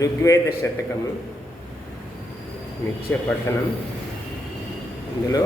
ఋగ్వేద శతకము నిత్య పఠనం. ఇందులో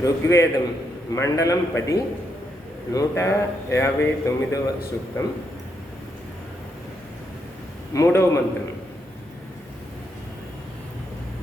ఋగ్వేదం మండలం పది నూట యాభై తొమ్మిదవ సూక్తం. మూడవ మంత్రం.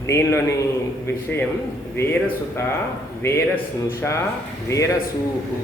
దీనిలోని విషయం వీరసుత వీరస్నుష వీరసూహు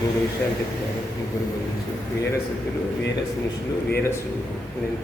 మూడు విషయాలు చెప్తారు ముగ్గురు గురించి. వీరసుతులు వీరస్నుషులు వీరసూహు నేను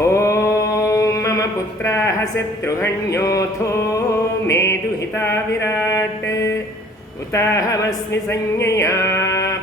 ఓం మమ పుత్రాः శత్రుహణ్యోథో మేదుహితా విరాట్ ఉతాహమస్మి సంజ్ఞయా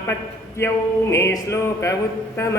పత్యౌ మే శ్లోక ఉత్తమ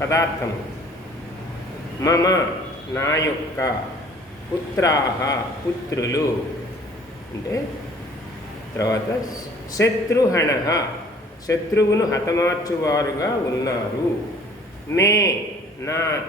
పదార్థం మమ నా యొక్క పుత్రాహ పుత్రులు. అంటే తర్వాత శత్రుహణ. శత్రువును హతమార్చువారుగా ఉన్నారు. మే నా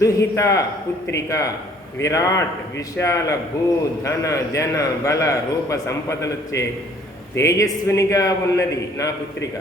దుహిత పుత్రిక విరాట్ విశాల భూ ధన జన బల రూప సంపదలచే తేజస్వినిగా ఉన్నది నా పుత్రిక.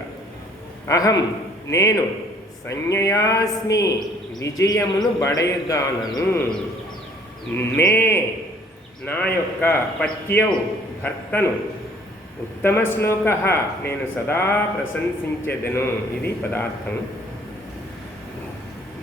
అహం నేను సంజ్ఞయాస్మి విజయమును బడయగానను. మే యొక్క పత్యౌ భర్తను. ఉత్తమ శ్లోక నేను సదా ప్రశంసించేదను. ఇది పదార్థం.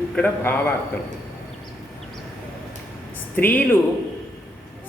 ఇక్కడ భావార్థం. స్త్రీలు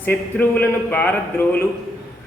శత్రువులను పారద్రోలు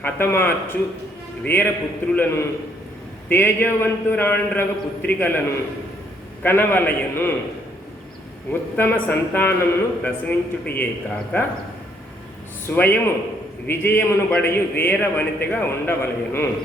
హతమార్చు వీరపుత్రులను తేజవంతురాండ్రగ పుత్రికలను కనవలయను. ఉత్తమ సంతానమును ప్రసవించుటయే కాక స్వయము విజయమును బడియు వీర వనితగా ఉండవలయను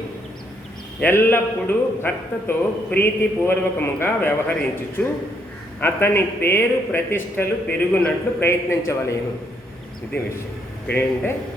ఎల్లప్పుడూ భర్తతో ప్రీతిపూర్వకముగా వ్యవహరించుచు అతని పేరు ప్రతిష్టలు పెరుగునట్లు ప్రయత్నించవలేను. ఇది విషయం. ఇక్కడేంటే ఏంటంటే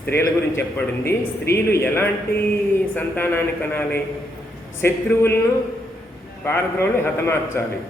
స్త్రీల గురించి చెప్పబడింది స్త్రీలు ఎలాంటి సంతానాన్ని కనాలి? శత్రువులను పారద్రోని హతమార్చాలి.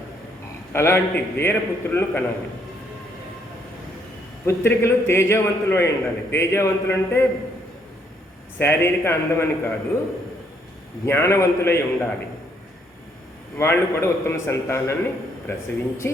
అలాంటి వీరపుత్రులను కనాలి. పుత్రికలు తేజవంతులు అయి ఉండాలి తేజవంతులు అంటే శారీరక అందమని కాదు జ్ఞానవంతులై ఉండాలి వాళ్ళు కూడా ఉత్తమ సంతానాన్ని ప్రసవించి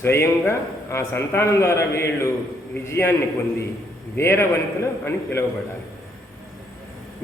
స్వయంగా ఆ సంతానం ద్వారా వీళ్ళు విజయాన్ని పొంది వీరవంతులు అని పిలువబడాలి.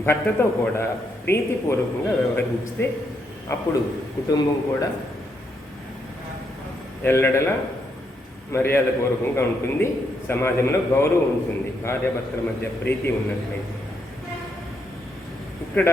భర్తతో కూడా ప్రీతిపూర్వకంగా వ్యవహరిస్తే అప్పుడు కుటుంబం కూడా ఎల్లడలా మర్యాదపూర్వకంగా ఉంటుంది సమాజంలో గౌరవం ఉంటుంది భార్యాభర్తల మధ్య ప్రీతి ఉన్నట్లయితే. ఇక్కడ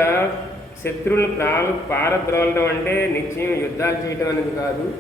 శత్రువులను ప్రాలు పారద్రోలడం అంటే నిత్యం యుద్ధాలు చేయటం అనేది కాదు.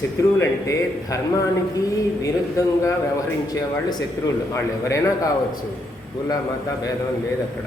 శత్రువులంటే ధర్మానికి విరుద్ధంగా వ్యవహరించే వాళ్ళు శత్రువులు. వాళ్ళు ఎవరైనా కావచ్చు. కుల మత భేదం లేదు అక్కడ.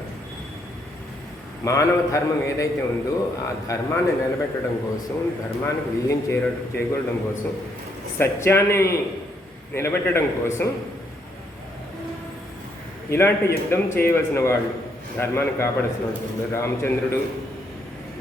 మానవ ధర్మం ఏదైతే ఉందో ఆ ధర్మాన్ని నిలబెట్టడం కోసం ధర్మానికి విజయం చేర చేకూరడం కోసం సత్యాన్ని నిలబెట్టడం కోసం ఇలాంటి యుద్ధం చేయవలసిన వాళ్ళు ధర్మాన్ని కాపాడాల్సిన వాళ్ళు రామచంద్రుడు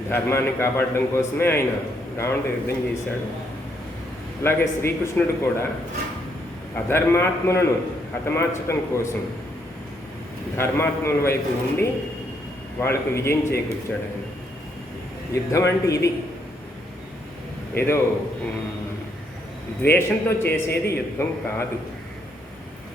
ధర్మాన్ని కాపాడడం కోసమే ఆయన రావణుడు యుద్ధం చేశాడు. అలాగే శ్రీకృష్ణుడు కూడా అధర్మాత్ములను హతమార్చడం కోసం ధర్మాత్ముల వైపు ఉండి వాళ్ళకు విజయం చేకూర్చాడు ఆయన. యుద్ధం అంటే ఇది. ఏదో ద్వేషంతో చేసేది యుద్ధం కాదు.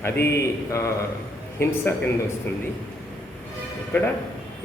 అది హింస కింద వస్తుంది. ఇక్కడ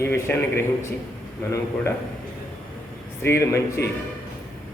ఈ విషయాన్ని గ్రహించి మనం కూడా స్త్రీలు మంచి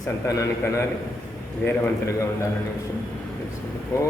సంతానాన్ని కనాలి వేరవంతులుగా ఉండాలనే విషయం తెలుసుకుంది. ఓ